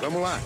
Vamos lá.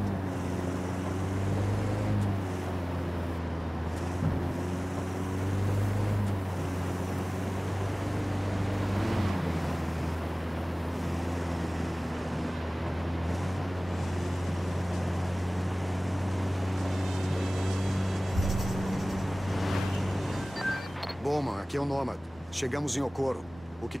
Bowman, aqui é o Nomad. Chegamos em Okoro. O que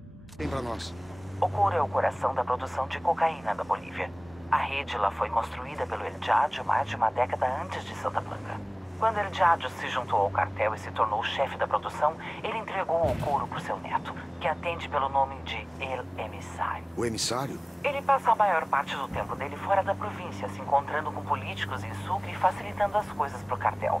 tem pra nós? Okoro é o coração da produção de cocaína da Bolívia. A rede lá foi construída pelo El Diadio mais de uma década antes de Santa Blanca. Quando El Diadio se juntou ao cartel e se tornou chefe da produção, ele entregou o Okoro para seu neto, que atende pelo nome de El Emissário. O emissário? Ele passa a maior parte do tempo dele fora da província, se encontrando com políticos em Sucre e facilitando as coisas pro cartel.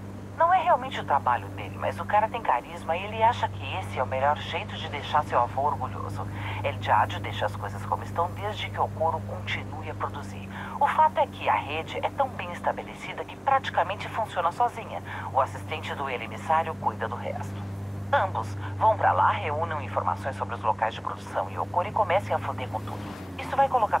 Não é realmente o trabalho dele, mas o cara tem carisma e ele acha que esse é o melhor jeito de deixar seu avô orgulhoso. El Diadio deixa as coisas como estão desde que o Coro continue a produzir. O fato é que a rede é tão bem estabelecida que praticamente funciona sozinha. O assistente do El Emissário cuida do resto. Ambos vão pra lá, reúnam informações sobre os locais de produção e Okoro e comecem a foder com tudo. Isso vai colocar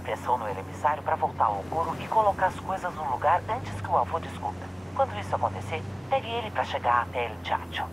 pressão no Emissário pra voltar ao Okoro e colocar as coisas no lugar antes que o avô descubra. Quando isso acontecer, pegue ele pra chegar até El Chacho.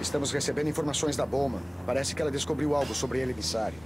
Estamos recebendo informações da Bowman. Parece que ela descobriu algo sobre ele, emissário.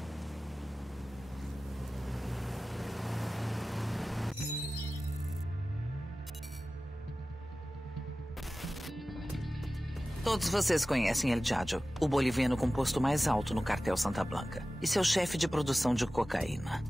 Todos vocês conhecem El Diadio, o boliviano com posto mais alto no cartel Santa Blanca, e seu chefe de produção de cocaína.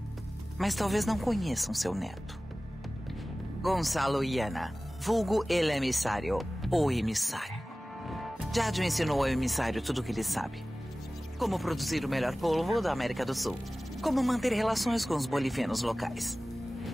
Mas talvez não conheçam seu neto. Gonçalo Iana, vulgo El Emissário, ou emissário. Diadio ensinou ao emissário tudo o que ele sabe. Como produzir o melhor polvo da América do Sul. Como manter relações com os bolivianos locais.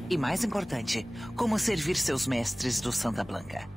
E mais importante, como servir seus mestres do Santa Blanca.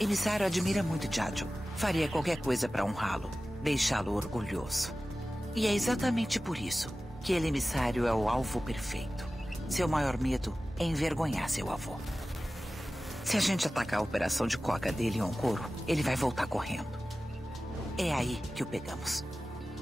Emissário admira muito Diadio. Faria qualquer coisa para honrá-lo, deixá-lo orgulhoso. E é exatamente por isso que ele emissário é o alvo perfeito. Seu maior medo é envergonhar seu avô. Se a gente atacar a operação de coca dele em Oncoro, ele vai voltar correndo. É aí que o pegamos.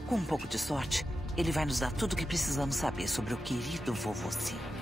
Com um pouco de sorte, ele vai nos dar tudo o que precisamos saber sobre o querido vovozinho. se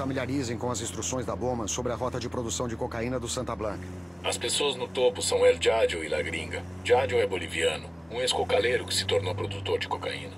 familiarizem com as instruções da Bowman sobre a rota de produção de cocaína do Santa Blanca. As pessoas no topo são El Jadio e La Gringa. Jadio é boliviano, um ex-cocaleiro que se tornou produtor de cocaína.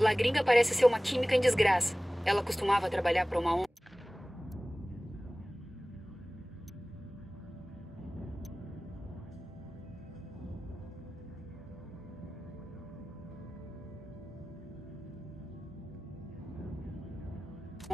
La Gringa parece ser uma química em desgraça. Ela costumava trabalhar para uma ONG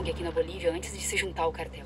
aqui na Bolívia antes de se juntar ao cartel.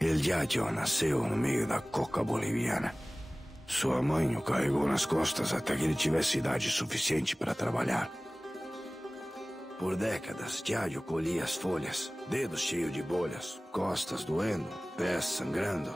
El Yayo nasceu no meio da coca boliviana. Sua mãe o carregou nas costas até que ele tivesse idade suficiente para trabalhar. Por décadas, Yayo colhia as folhas, dedos cheios de bolhas, costas doendo, pés sangrando.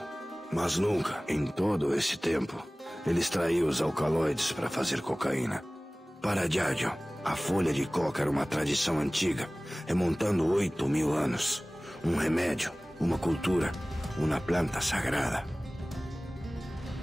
Mas nunca, em todo esse tempo, ele extraiu os alcaloides para fazer cocaína. Para Yayo, a folha de coca era uma tradição antiga, remontando oito mil anos. Um remédio, uma cultura, uma planta sagrada.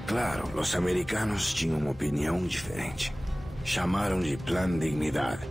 Claro, os americanos tinham uma opinião diferente. Chamaram de Plan Dignidade.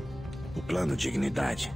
O plano Dignidade.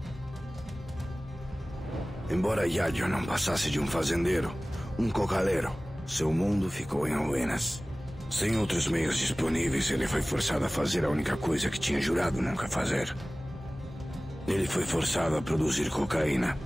Embora Yadio não passasse de um fazendeiro, um cocaleiro, seu mundo ficou em ruínas. Sem outros meios disponíveis, ele foi forçado a fazer a única coisa que tinha jurado nunca fazer. Ele foi forçado a produzir cocaína.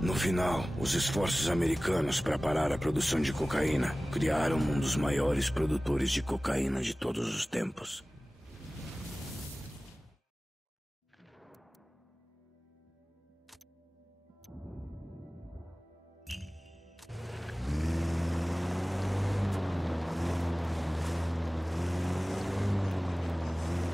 No final, os esforços americanos para parar a produção de cocaína criaram um dos maiores produtores de cocaína de todos os tempos.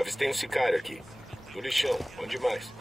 Avistei um sicário aqui. No lixão. Onde mais?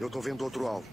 Eu tô vendo outro alvo.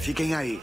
Fiquem aí.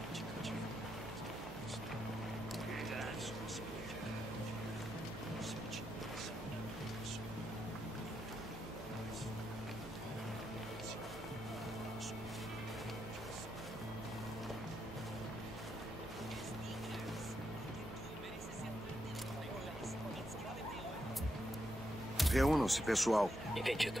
Reúnam-se, pessoal. Entendido.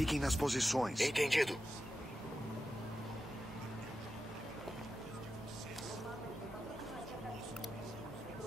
Fiquem nas posições. Entendido.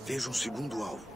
Veja um segundo alvo.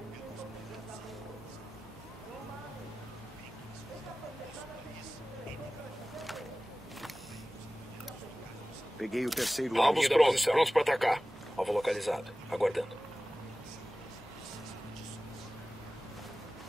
Peguei o terceiro alvo. Alvos prontos. Prontos para atacar. Alvo localizado. Aguardando.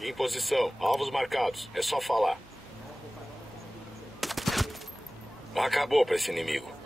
Em posição. Alvos marcados. É só falar. Acabou para esse inimigo.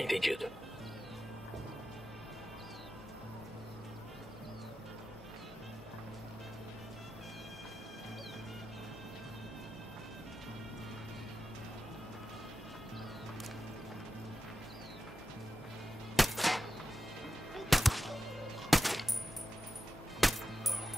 Entendido.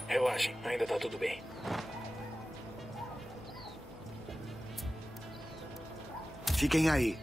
Relaxem, ainda tá tudo bem. Fiquem aí.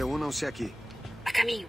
Reúnam-se aqui. A caminho.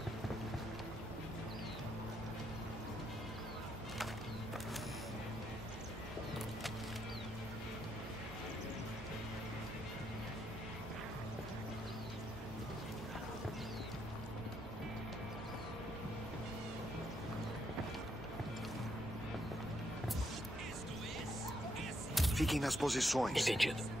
Fiquem nas posições. Entendido.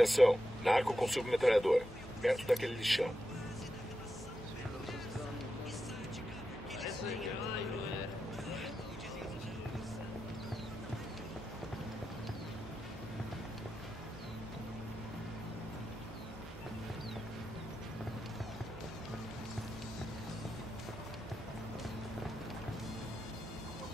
Atenção, narco com submetralhador, perto daquele lixão.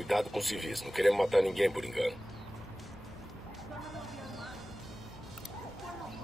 Cuidado com civis, não queremos matar ninguém por engano.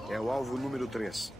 É o alvo número 3.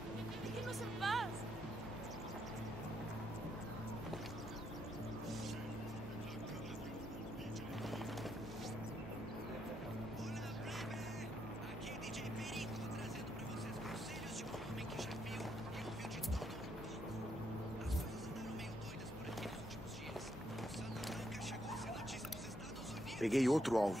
Peguei outro alvo.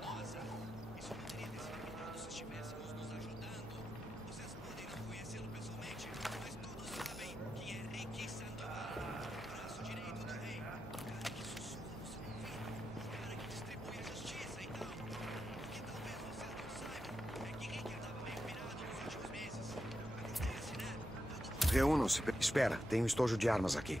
Reúnam-se. Espera, tem um estojo de armas aqui.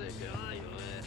É.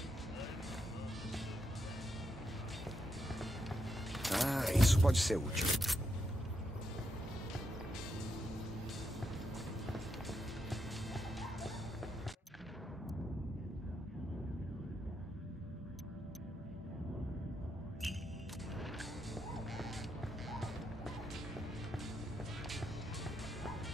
Ah, isso pode ser útil.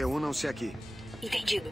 Reúnam-se aqui. Entendido.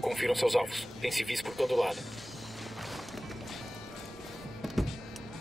Confiram seus alvos. Tem civis por todo lado.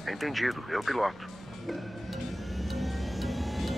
Entendido. Eu piloto.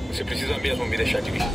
Você precisa mesmo me deixar dirigir.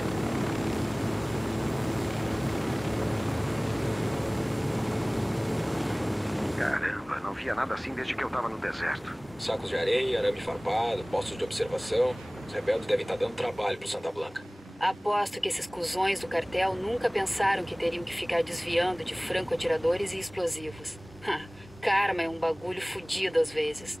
Caramba, não via nada assim desde que eu tava no deserto. Sacos de areia, arame farpado, postos de observação. Os rebeldes devem estar dando trabalho pro Santa Blanca. Aposto que esses cuzões do cartel nunca pensaram que teriam que ficar desviando de franco-atiradores e explosivos. Ha, Karma é um bagulho fudido às vezes.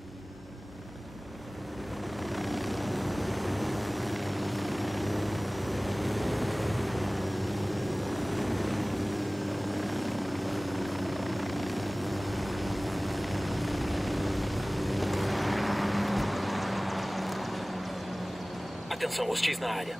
Atenção, hostis na área.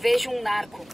Vejo um narco.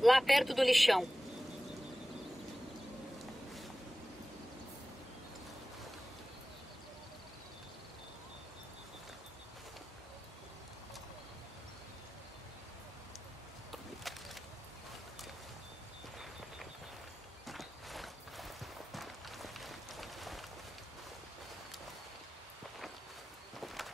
Lá perto do lixão.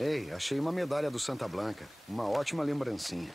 Ei, achei uma medalha do Santa Blanca. Uma ótima lembrancinha.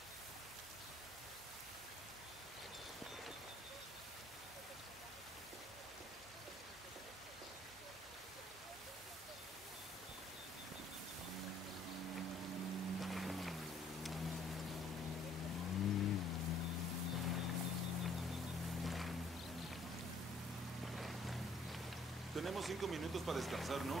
Para descansar, ¿no?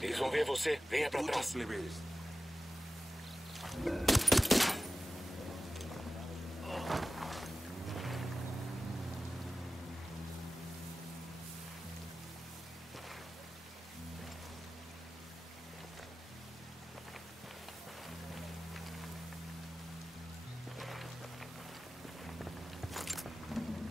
Eles vão ver você. Venha Putas trás. plebes.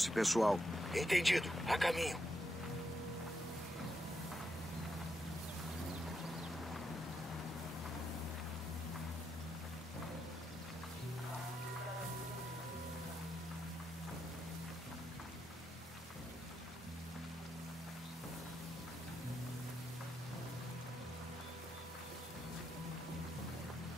Reúnam-se, pessoal. Entendido. A caminho.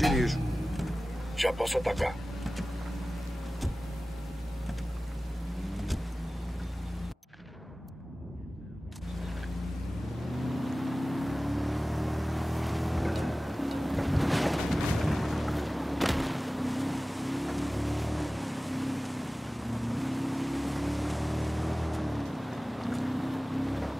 Dirijo. Já posso atacar.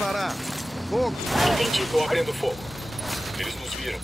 Preparar. Fogo. Entendido. Estou abrindo fogo. Eles nos viram.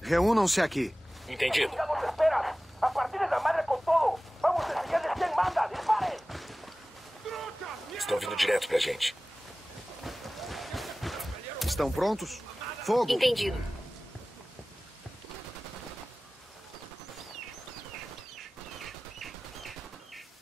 Reúnam-se aqui. Entendido. A partida da madre con todo. Vamos a Estão vindo direto pra gente. Estão prontos? Fogo. Entendido.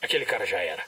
Aquele cara já era.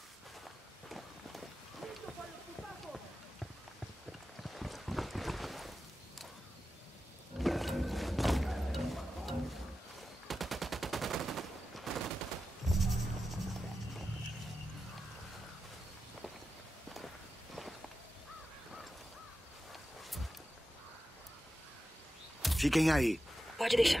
Fiquem aí. Pode deixar.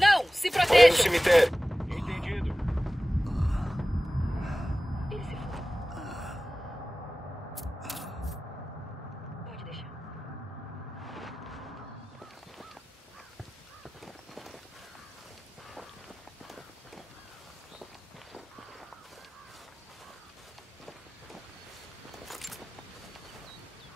Não! Se Olha no proteja! cemitério.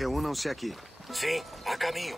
Reúnam-se aqui. Sim, a caminho.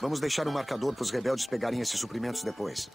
Vamos deixar um marcador para os rebeldes pegarem esses suprimentos depois.